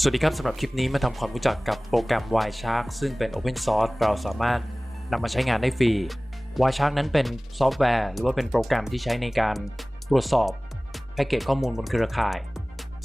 สวัสดีครับสำหรับคลิปนี้มาทำความรู้จักกับโปรแกรม Wireshark ซึ่งเป็น Open Source เราสามารถนำมาใช้งานได้ฟรี Wireshark นั้นเป็นซอฟต์แวร์ หรือว่าเป็นโปรแกรมที่ใช้ในการตรวจสอบแพ็กเกจข้อมูลบนเครือข่าย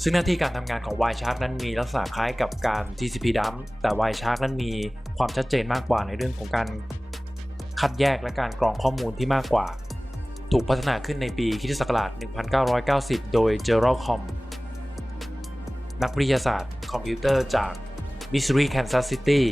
ซึ่งหน้าที่การทำงานของ Wireshark นั้นมีลักษณะคล้ายกับการ TCP dump แต่ Wireshark นั้นมีความชัดเจนมากกว่าในเรื่องของการคัดแยกและการกรองข้อมูลที่มากกว่า ถูกพัฒนาขึ้นในปีคิศักราช1990 โดย Gerald Com นักวิทยาศาสตร์ คอมพิวเตอร์จาก Missouri Kansas City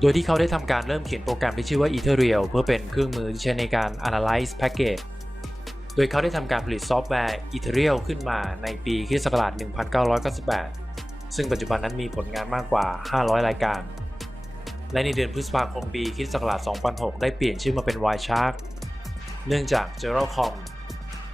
โดยที่เขาได้ทำการเริ่มเขียนโปรแกรมที่ชื่อว่า Ethereal เพื่อเป็นเครื่องมือที่ใช้ในการ Analyze Package โดยเขาได้ทำการผลิตซอฟต์แวร์ Ethereal ขึ้นมาในปีคศ1998 ซึ่งปัจจุบันนั้นมีผลงานมากกว่า 500 รายการ และในเดือนพฤษภาคมปีคศ2006 ได้เปลี่ยนชื่อมาเป็น Wireshark เนื่องจาก g e r a l Com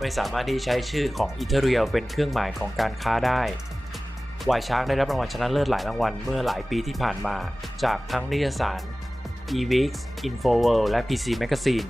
ไม่สามารถที่ใช้ชื่อของ Ethereal เป็นเครื่องหมายของการค้าได้ วายชาร์กได้รับรางวัลชนะเลิศหลายรางวัลเมื่อหลายปีที่ผ่านมา จากทั้งนิตยสาร eWeeks, InfoWorld และ PC Magazine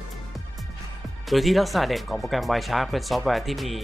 โดยที่ลักษณะเด่นของโปรแกรม Wireshark เป็นซอฟต์แวร์ที่มี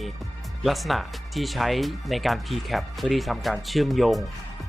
ลักษณะที่ใช้ในการ PCAP เพื่อที่ทำการเชื่อมโยง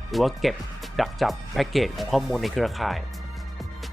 หรือว่าเก็บดักจับแพ็กเกจของข้อมูลในเครือข่าย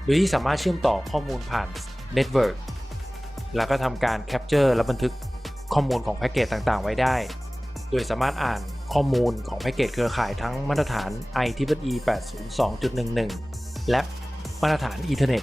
โดยที่สามารถเชื่อมต่อข้อมูลผ่าน Network แล้วก็ทำการ Capture และบันทึกข้อมูลของแพ็กเกจต่างๆ ไว้ได้ โดยสามารถอ่าน ข้อมูลของแพ็กเกจเครือข่ายทั้งมาตรฐาน IEEE 802.11 และมาตรฐานอินเทอร์เน็ต